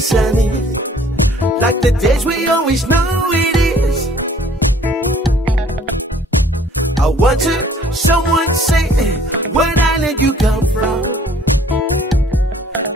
sunny, like the days we always know it is. I wonder, someone say, where island you come from?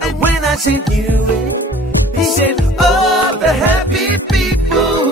And when I said Niue, he said, oh, the happy people.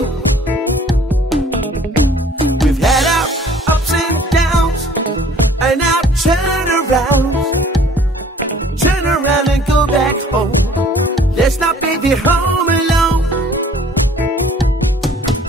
Be home alone.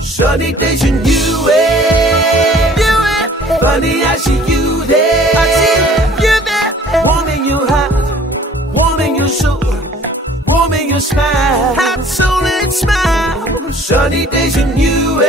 Sunny days in you, Funny, I see you there. I see you there. Warming your heart, warming your soul, warming your smile. Heart, soul, and smile. Sunny days in you,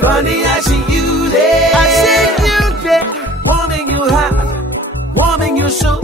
Funny, I see you there. I see you there. Warming your heart, warming your soul,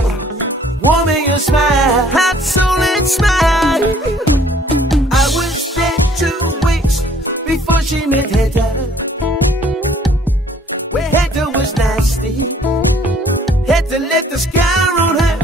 warming your smile. Heart, soul, and smile. I was there two weeks before she met Heta. Where Heta was nasty. Had to let the sky on her.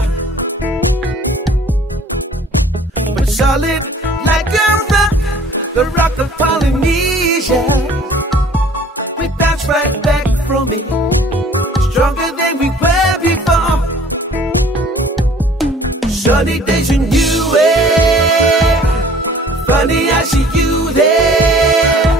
But solid like a rock, the rock of Polynesia. We bounce right back from it, stronger than Sunny days in you, eh? Funny, I see you there,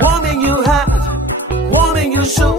warming your heart, warming your soul,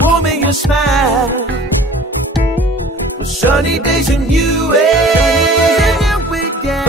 warming your smile. Sunny days in you, eh?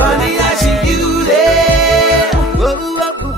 Funny, I see you there,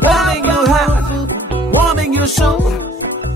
warming your heart, warming your soul,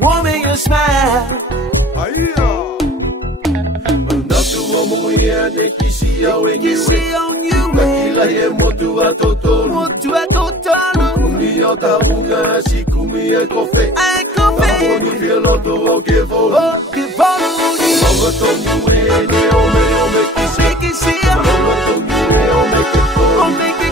warming your smile. Nekisia You wenyewe see on you, Kila ye motu wa Motu a Kumi taunga si kumi kofe. I go back. Kaponi filoto o ke volu que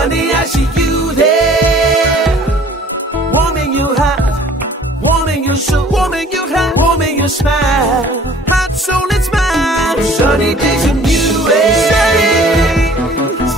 Funny, I see you there. Warming your heart, warming your soul, warming your heart, warming your smile. Heart, soul, and smile. Sunny days in you, eh? Sunny.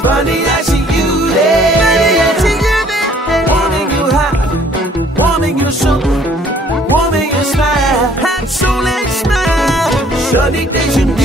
Funny, I see you there. Funny, I see you there. Warming your heart, warming your soul, warming your smile. Heart, soul, and smile. Sunny days in eh?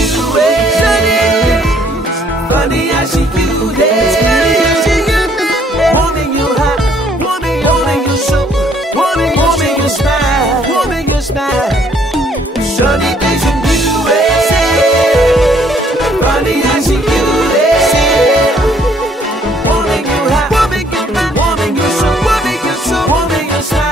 Sunny days. Funny, I see you there.